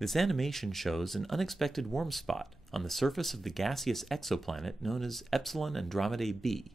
This animation shows an unexpected warm spot on the surface of the gaseous exoplanet known as Upsilon Andromedae b.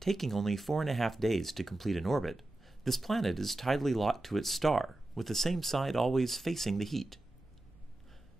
Taking only four and a half days to complete an orbit, this planet is tidally locked to its star, with the same side always facing the heat.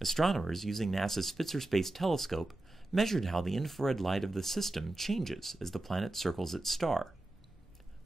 Astronomers using NASA's Spitzer Space Telescope measured how the infrared light of the system changes as the planet circles its star.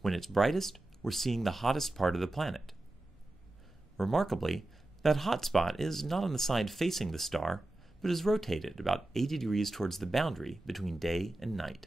When it's brightest, we're seeing the hottest part of the planet. Remarkably, that hot spot is not on the side facing the star, but is rotated about 80 degrees towards the boundary between day and night.